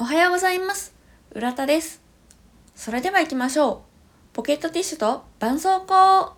おはようございます。浦田です。それでは行きましょう。ポケットティッシュと絆創膏。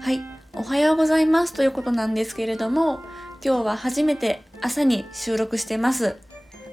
はい、おはようございますということなんですけれども、今日は初めて朝に収録してます。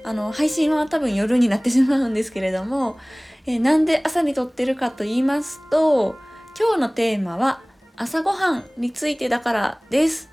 あの配信は多分夜になってしまうんですけれども、えーなんで朝に撮ってるかと言いますと今日のテーマは朝ごはんについてだからです。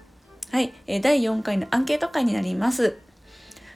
はい、えー第4回のアンケート会になります。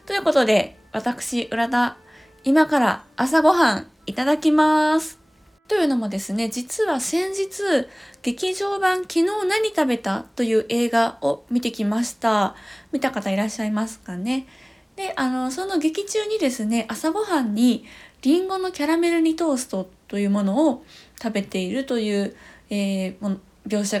ということで私浦田今から朝ごはんいただきます。というのもですね実は先日劇場版「昨日何食べた?」という映画を見てきました見た方いらっしゃいますかねであのその劇中にですね朝ごはんにりんごのキャラメル煮トーストというものを食べているという、えーも描写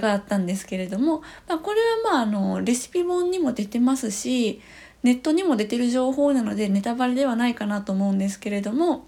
があったんですけれども、まあ、これはまああのレシピ本にも出てますしネットにも出てる情報なのでネタバレではないかなと思うんですけれども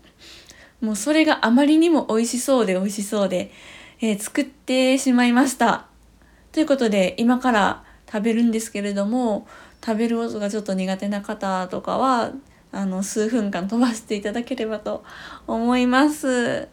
もうそれがあまりにも美味しそうで美味しそうで、えー作ってしまいました。ということで今から食べるんですけれども食べる音がちょっと苦手な方とかはあの数分間飛ばしていただければと思います。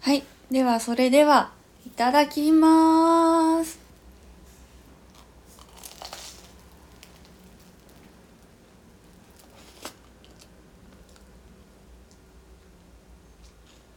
はい、ではそれではいただきます。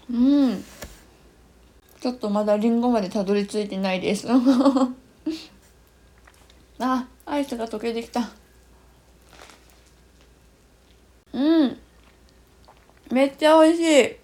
うん。ちょっとまだリンゴまでたどり着いてないです。あ、アイスが溶けてきた。うん。めっちゃ美味しい。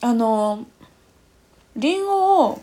あの、リンゴを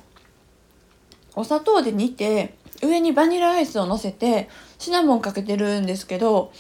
お砂糖で煮て、上にバニラアイスを乗せて、シナモンかけてるんですけど、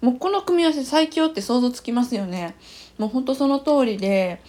もうこの組み合わせ最強って想像つきますよね。もうほんとその通りで、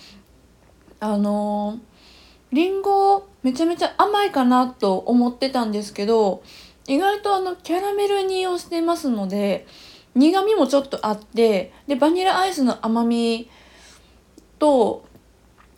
あのりんごめちゃめちゃ甘いかなと思ってたんですけど意外とあのキャラメル煮をしてますので苦味もちょっとあってでバニラアイスの甘みと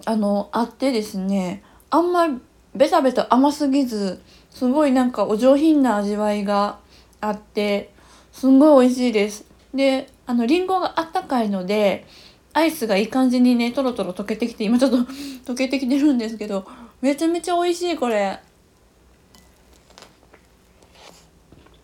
あのあってですねあんまりベタベタ甘すぎずすごいなんかお上品な味わいがあってすんごい美味しいです。であのりんごがあったかいのでアイスがいい感じにねとろとろ溶けてきて今ちょっと 溶けてきてるんですけどめちゃめちゃ美味しいこれ。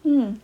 うん。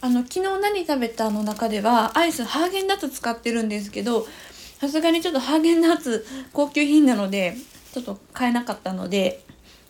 あの昨日何食べたの中ではアイスハーゲンダッツ使ってるんですけどさすがにちょっとハーゲンダッツ高級品なのでちょっと買えなかったので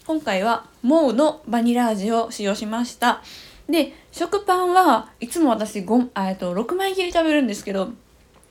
今回はモウのバニラ味を使用しました。で食パンはいつも私ごあえっと6枚切り食べるんですけど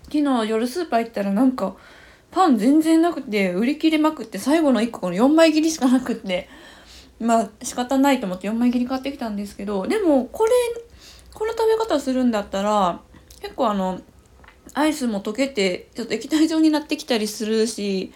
昨日夜スーパー行ったらなんかパン全然なくて売り切れまくって最後の1個この4枚切りしかなくってまあ仕方ないと思って4枚切り買ってきたんですけどでもこれこの食べ方するんだったら結構あのアイスも溶けてちょっと液体状になってきたりするし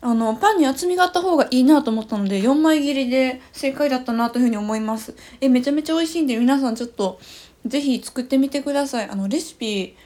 あのパンに厚みがあった方がいいなと思ったので4枚切りで正解だったなというふうに思います。えめちゃめちゃ美味しいんで皆さんちょっと是非作ってみてください。あのレシピ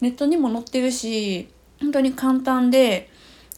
ネットにも載ってるし本当に簡単で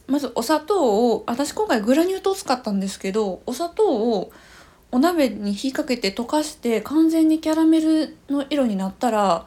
まずお砂糖を私今回グラニュー糖使ったんですけどお砂糖をお鍋に火かけて溶かして完全にキャラメルの色になったら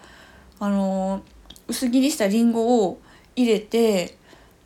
あの薄切りしたりんごを入れて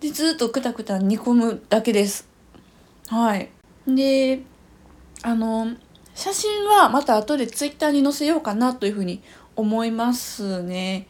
でずっとくたくた煮込むだけです。はいであの写真はまた後でツイッターに載せようかなというふうに思いますね。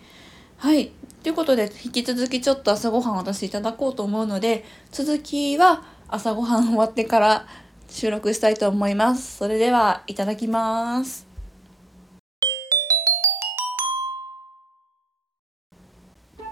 はい。ということで、引き続きちょっと朝ごはん私いただこうと思うので、続きは朝ごはん終わってから収録したいと思います。それでは、いただきます。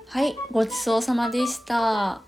はい、ごちそうさまでした。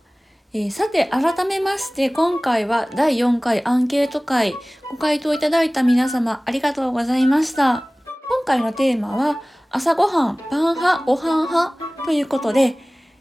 えーさて、改めまして、今回は第4回アンケート会、ご回答いただいた皆様、ありがとうございました。今回のテーマは、朝ごはん、パン派、ご飯派ということで、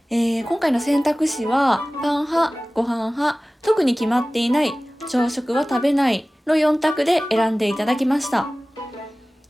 えー今回の選択肢は、パン派、ご飯派、特に決まっていない、朝食は食べないの4択で選んでいただきました。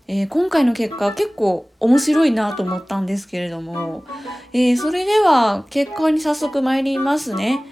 えー、今回の結果結構面白いなと思ったんですけれども、えー、それでは結果に早速参りますね。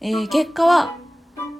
え、結果は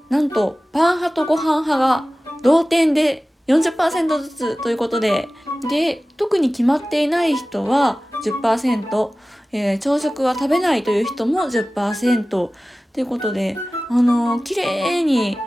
なんとパン派とご飯派が同点で40%ずつということでで特に決まっていない人は10%、えー、朝食は食べないという人も10%ということであのー、綺麗に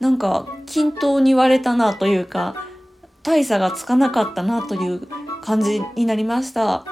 なんか均等に割れたなというか大差がつかなかったなという感じになりました。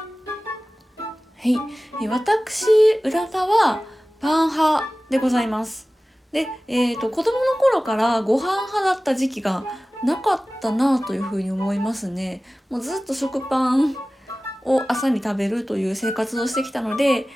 はい、私浦田はパン派でございます。で、えーと、子供の頃からご飯派だった時期がなかったなというふうに思いますね。もうずっと食パンを朝に食べるという生活をしてきたので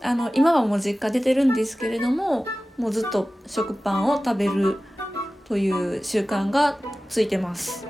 あの今はもう実家出てるんですけれどももうずっと食パンを食べるという習慣がついてます。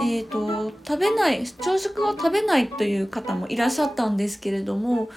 えーと、食べない朝食を食べないという方もいらっしゃったんですけれども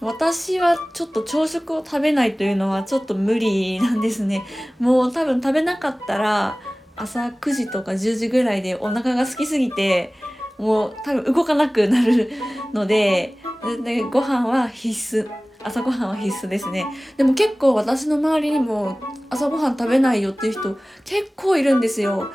私はちょっと朝食を食べないというのはちょっと無理なんですねもう多分食べなかったら朝9時とか10時ぐらいでお腹が空きすぎてもう多分動かなくなるのででご飯は必須朝ごはんは必須ですね。でも結構私の周りにも朝ごはん食べないよっていう人結構いるんですよ。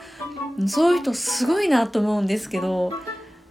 そういう人すごいなと思うんですけど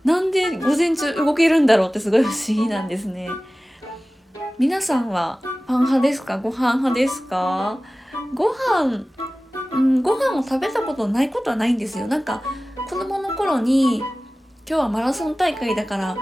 なんで午前中動けるんだろうってすごい不思議なんですね。皆さんはパン派ですか？ご飯派ですか？ご飯うんご飯を食べたことないことはないんですよ。なんか子供の頃に今日はマラソン大会だから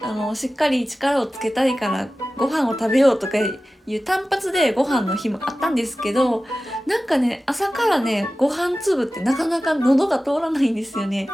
あのしっかり力をつけたいからご飯を食べようとかいう単発でご飯の日もあったんですけどなんかね朝からねご飯粒ってなかなか喉が通らないんですよね。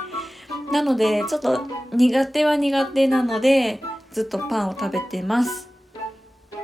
なのでちょっと苦手は苦手なのでずっとパンを食べてます。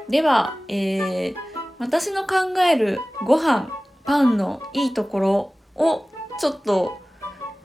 では、えー、私の考えるご飯パンのいいところをちょっと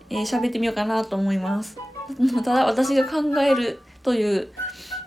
えー、喋ってみようかなと思います。ただ私が考えるという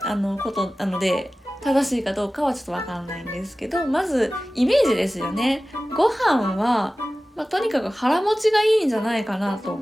あのことなので正しいかどうかはちょっとわかんないんですけどまずイメージですよね。ご飯は、まあ、とにかく腹持ちがいいんじゃないかなと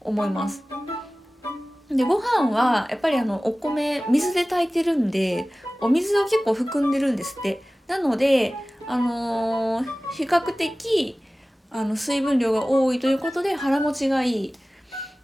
思います。でご飯はやっぱりあのお米水で炊いてるんでお水を結構含んでるんですって。なのであのー、比較的あの水分量が多いということで腹持ちがいい。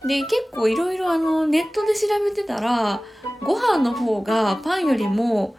で結構いろいろあのネットで調べてたらご飯の方がパンよりも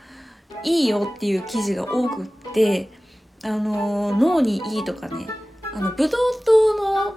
いいよっていう記事が多くってあの脳にいいとかねあのブドウ糖の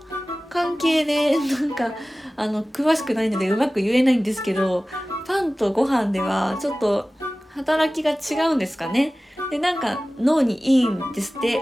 関係でなんかあの詳しくないのでうまく言えないんですけどパンとご飯ではちょっと働きが違うんですかねでなんか脳にいいんですって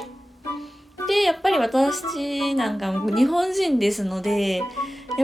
でやっぱり私なんか日本人ですのでや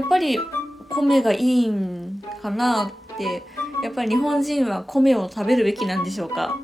っぱり米がいいんかなってやっぱり日本人は米を食べるべきなんでしょうか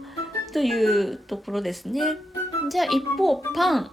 というところですね。じゃあ一方パン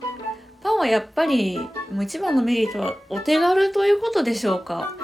パンはやっぱりもう一番のメリットはお手軽ということでしょうか。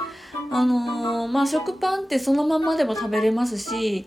あのー、まあ食パンってそのままでも食べれますし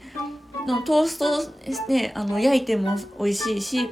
のトーストねあの焼いても美味しいし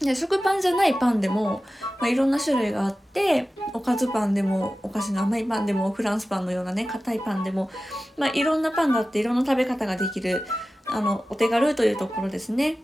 で食パンじゃないパンでも、まあ、いろんな種類があっておかずパンでもお菓子の甘いパンでもフランスパンのようなね硬いパンでも、まあ、いろんなパンがあっていろんな食べ方ができるあのお手軽というところですね。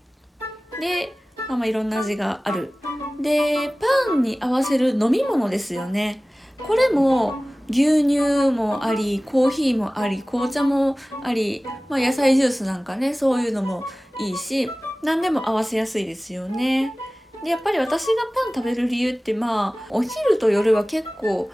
で、まあ、まあいろんな味がある。でパンに合わせる飲み物ですよね。これも牛乳もありコーヒーもあり紅茶もあり、まあ、野菜ジュースなんかねそういうのもいいし何でも合わせやすいですよね。でやっぱり私がパン食べる理由ってまあお昼と夜は結構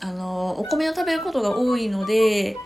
あのお米を食べることが多いので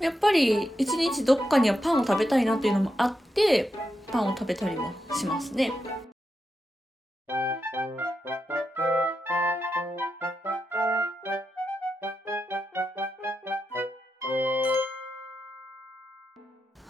やっぱり一日どっかにはパンを食べたいなっていうのもあってパンを食べたりもしますね。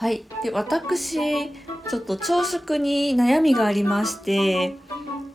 はい、で私ちょっと朝食に悩みがありまして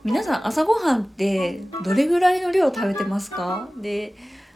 皆さん朝ごはんってどれぐらいの量食べてますか？で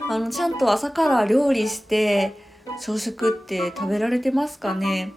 あのちゃんと朝から料理して朝食って食べられてますかね？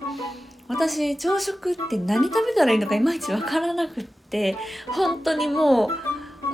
私朝食って何食べたらいいのかいまいちわからなくって本当にも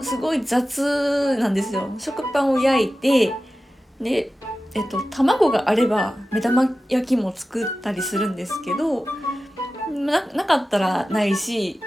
うすごい雑なんですよ。食パンを焼いてで、えっと、卵があれば目玉焼きも作ったりするんですけどなかったらないし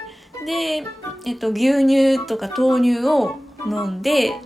で、えっと、牛乳とか豆乳を飲んで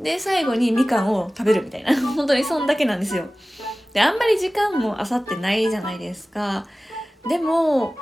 で最後にみかんを食べるみたいな 本当にそんだけなんですよ。であんまり時間もあさってないじゃないですか。でも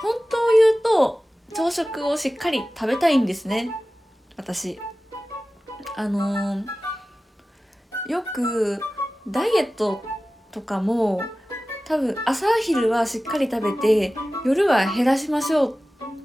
本当を言うと朝食をしっかり食べたいんですね私。あのー、よくダイエットとかも多分朝昼はしっかり食べて夜は減らしましょう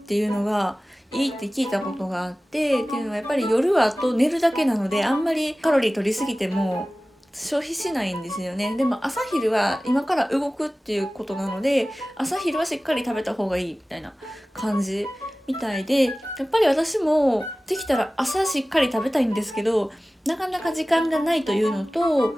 っていうのがいいって聞いたことがあってっていうのはやっぱり夜はと寝るだけなのであんまりカロリー取りすぎても消費しないんですよね。でも朝昼は今から動くっていうことなので朝昼はしっかり食べた方がいいみたいな感じみたいでやっぱり私もできたら朝しっかり食べたいんですけどなかなか時間がないというのと,、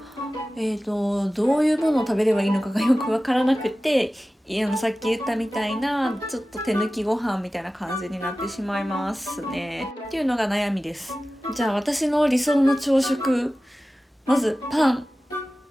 えーと、どういうものを食べればいいのかがよく分からなくてあのさっき言ったみたいなちょっと手抜きご飯みたいな感じになってしまいますね。っていうのが悩みです。じゃあ私の理想の朝食まずパン。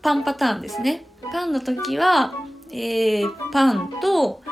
パンパターンですね。パンの時は、えー、パンと、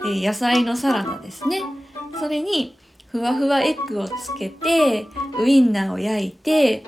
えー、野菜のサラダですね。それにふわふわエッグをつけてウインナーを焼いて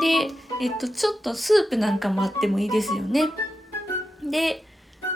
で、えっと、ちょっとスープなんかもあってもいいですよね。で、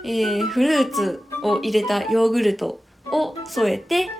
えー、フルーツを入れたヨーグルトを添えて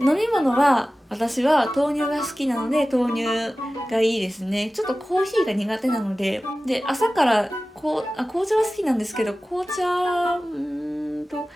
飲み物は私は豆乳が好きなので豆乳がいいですねちょっとコーヒーが苦手なのでで朝からこうあ紅茶は好きなんですけど紅茶うんと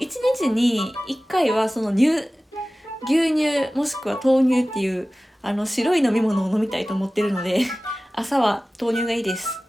1日に1回はその乳牛乳もしくは豆乳っていうあの白い飲み物を飲みたいと思ってるので 朝は豆乳がいいです。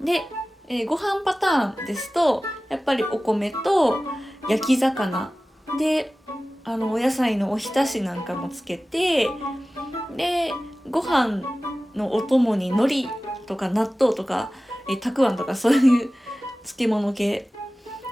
で、えー、ご飯パターンですとやっぱりお米と焼き魚であのお野菜のおひたしなんかもつけてでご飯のお供に海苔とか納豆とか、えー、たくあんとかそういう漬物系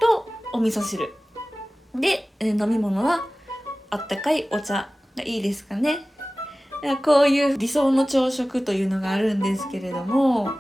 とお味噌汁で、えー、飲み物はあったかいお茶がいいですかね。こういう理想の朝食というのがあるんですけれども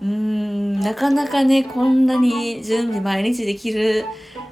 うーんなかなかねこんなに準備毎日できる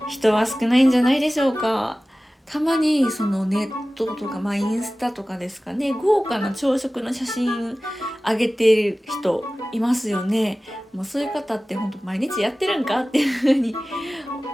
人は少ないんじゃないでしょうか。たまにそのネットとか、まあ、インスタとかですかね豪華な朝食の写真上げている人いますよねもうそういう方って本当毎日やってるんかっていうふうに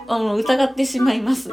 あの疑ってしまいます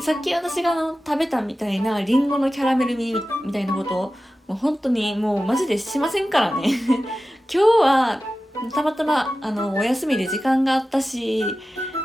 さっき私がの食べたみたいなりんごのキャラメル味みたいなことをもう本当にもうマジでしませんからね。今日はたまたまあのお休みで時間があったし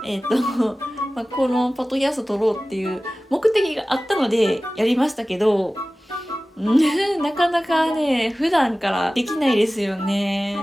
えっ、ー、とまあ、このパトキャスト撮ろうっていう目的があったのでやりましたけど なかなかね普段からできないですよね。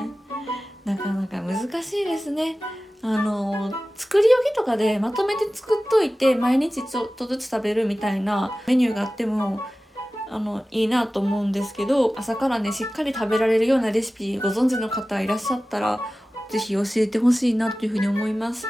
なかなか難しいですね。あの作り置きとかでまとめて作っといて毎日ちょっとずつ食べるみたいなメニューがあってもあのいいなと思うんですけど朝からねしっかり食べられるようなレシピご存知の方いらっしゃったら是非教えてほしいなっていうふうに思います。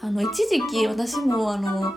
あの一時期私もあの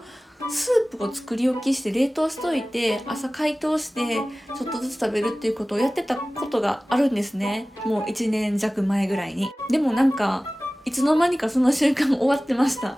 スープを作り置きして冷凍しといて朝解凍してちょっとずつ食べるっていうことをやってたことがあるんですねもう1年弱前ぐらいにでもなんかいつの間にかその瞬間終わってました。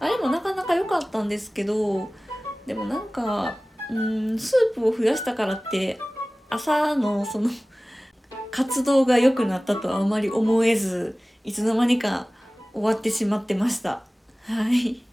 あれもなかなか良かったんですけどでもなんかうんスープを増やしたからって朝のその活動が良くなったとはあまり思えずいつの間にか終わってしまってました。はい。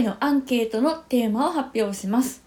回のアンケートのテーマを発表します、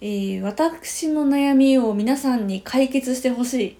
えー、私の悩みを皆さんに解決してほしい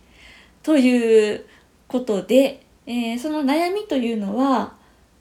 ということで、えー、その悩みというのは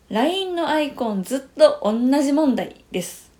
LINE のアイコンずっと同じ問題です。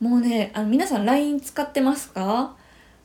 もうねあの皆さん LINE 使ってますか？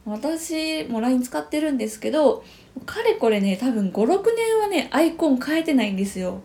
私も LINE 使ってるんですけどかれこれね多分56年はねアイコン変えてないんですよ。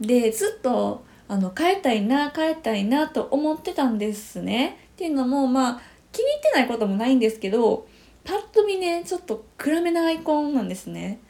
でずっとあの変えたいな変えたいなと思ってたんですね。っていうのもまあ気に入ってないこともないんですけどパッと見ねちょっと暗めなアイコンなんですね。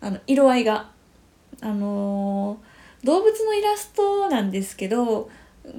あの色合いが。あのー、動物のイラストなんですけど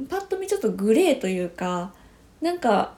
パッと見ちょっとグレーというかなんか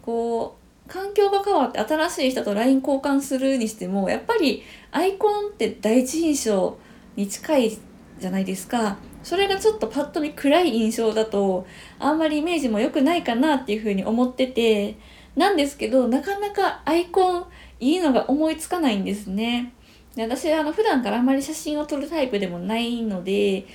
こう環境が変わって新しい人と LINE 交換するにしてもやっぱりアイコンって第一印象に近いじゃないですかそれがちょっとパッと見暗い印象だとあんまりイメージも良くないかなっていうふうに思っててなんですけどなかなかアイコンいいのが思いつかないんですね。で私はあの普段からあんまり写真を撮るタイプでもないので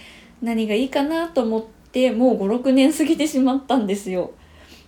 何がいいかなと思ってもう56年過ぎてしまったんですよ。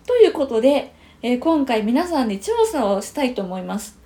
ということで、えー、今回皆さんに調査をしたいと思います。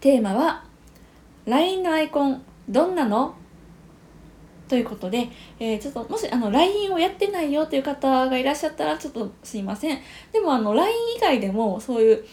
テーマは LINE のアイコンどんなの？ということで、えー、ちょっともしあの LINE をやってないよという方がいらっしゃったらちょっとすいません。でもあの LINE 以外でもそういう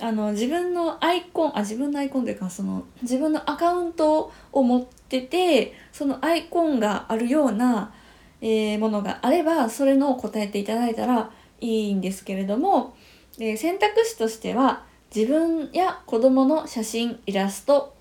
あの自分のアイコンあ自分のアイコンというかその自分のアカウントを持っててそのアイコンがあるような、えー、ものがあればそれのを答えていただいたらいいんですけれども、えー、選択肢としては自分や子供の写真イラスト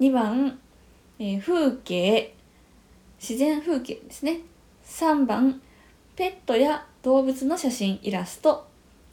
2番、えー、風景自然風景ですね。3番ペットや動物の写真イラスト。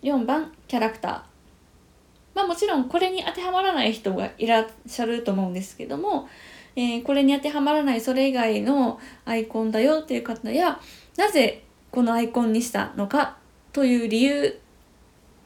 4番キャラクター。まあもちろんこれに当てはまらない人がいらっしゃると思うんですけども、えー、これに当てはまらないそれ以外のアイコンだよっていう方やなぜこのアイコンにしたのかという理由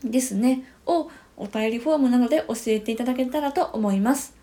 ですねをお便りフォームなどで教えていただけたらと思います。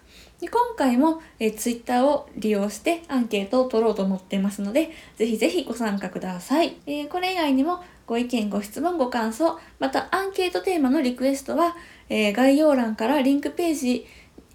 で今回も、えー、Twitter を利用してアンケートを取ろうと思ってますので、ぜひぜひご参加ください。えー、これ以外にもご意見、ご質問、ご感想、またアンケートテーマのリクエストは、えー、概要欄からリンクページ、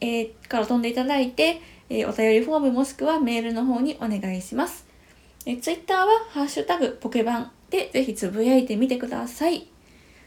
えー、から飛んでいただいて、えお便りフォームもしくはメールの方にお願いします。え Twitter はハッシュタグポケバンでぜひつぶやいてみてください。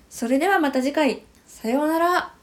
それではまた次回。さようなら。